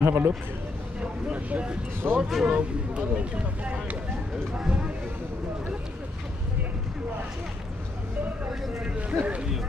have a look.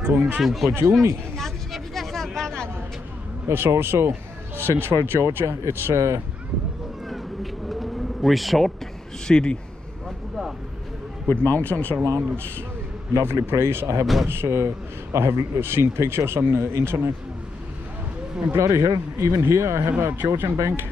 Going to Borjomi. That's also central Georgia. It's a resort city with mountains around. It's lovely place. I have watched, uh, I have seen pictures on the internet. And bloody hell, even here I have a Georgian bank.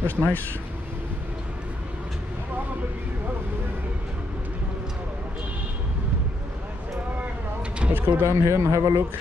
That's nice. Let's go down here and have a look.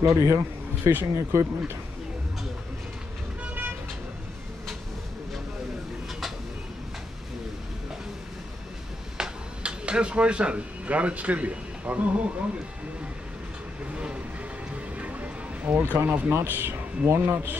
Bloody hell, fishing equipment. Inside. Garage still here. all kind of nuts, walnuts.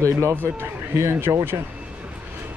They love it here in Georgia.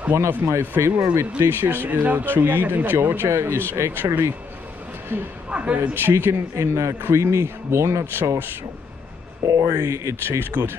One of my favorite dishes uh, to eat in Georgia is actually uh, chicken in a creamy walnut sauce. Oi, it tastes good.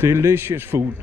Delicious food.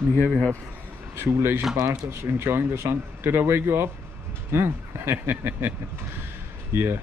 And here we have two lazy bastards enjoying the sun. Did I wake you up? Hmm? yeah.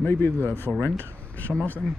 Maybe they're for rent, some of them.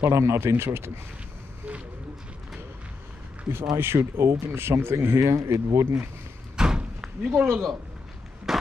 But I'm not interested. If I should open something here, it wouldn't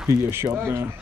be a shop there.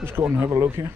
Let's go and have a look here.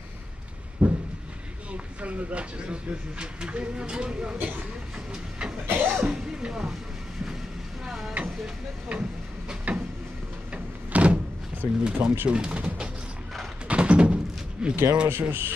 I think we come to the garages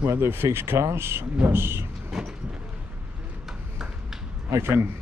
where they fix cars. That's I can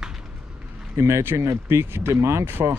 imagine a big demand for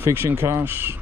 fixing cars.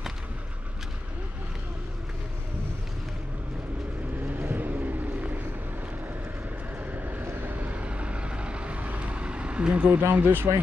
You can go down this way,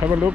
have a look.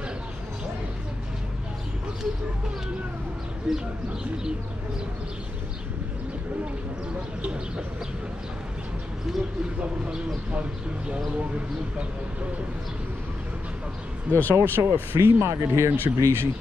There's also a flea market here in Tbilisi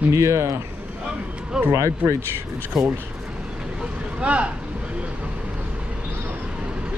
near Dry Bridge, it's called.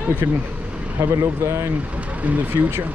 We can have a look there in, in the future.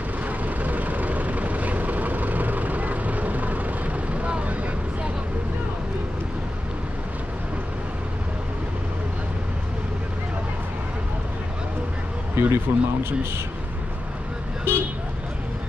Beautiful mountains.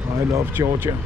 I love Georgia.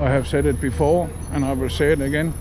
I have said it before and I will say it again.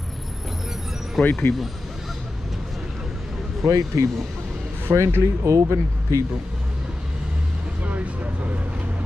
Great people. Great people. Friendly, open people.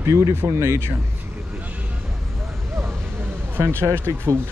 Beautiful nature. Fantastic food.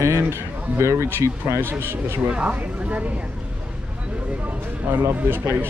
And very cheap prices as well. I love this place.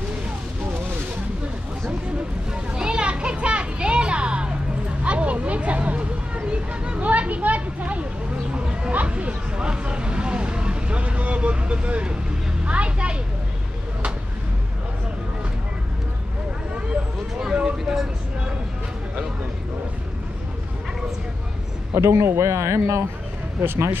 I don't know where I am now. That's nice.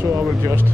So I will just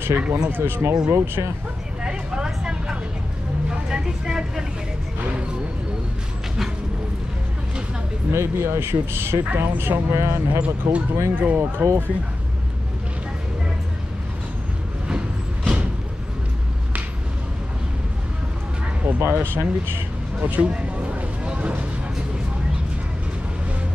take one of the small roads here. Maybe I should sit down somewhere and have a cold drink or coffee. Or buy a sandwich or two.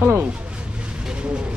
Hello.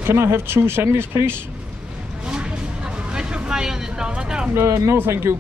Can I have two sandwiches, please? Uh, no, thank you.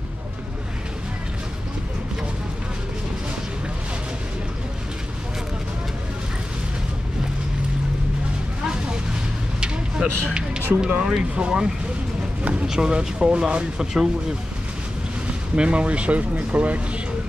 That's two lari for one. So that's four lari for two if memory serves me correct.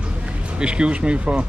Excuse me for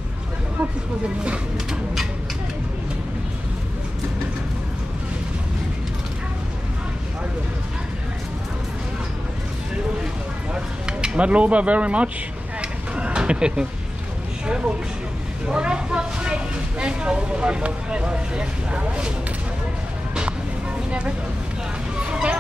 Madloba very much.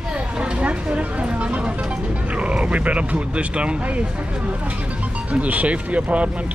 Oh, we better put this down in the safety apartment,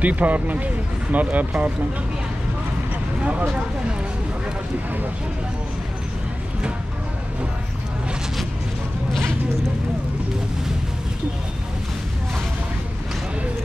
department, not apartment.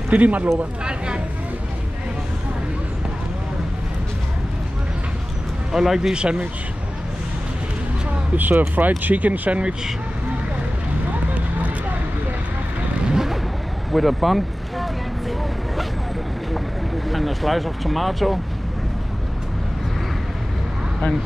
Didi Madloba. I like these sandwich. It's a uh, fried chicken sandwich. With a bun. And a slice of tomato. And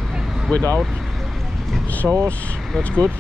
without sauce. That's good.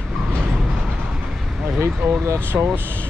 I hate all that sauce.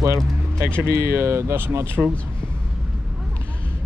Well actually uh, that's not true.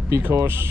Because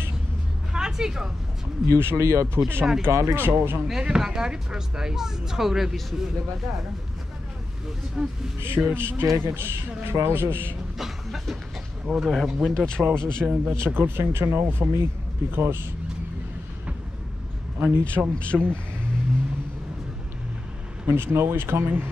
Usually I put some garlic sauce on. Shirts, jackets, trousers. Oh, they have winter trousers here. And that's a good thing to know for me because I need some soon when snow is coming.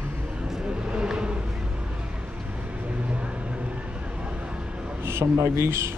Some like these.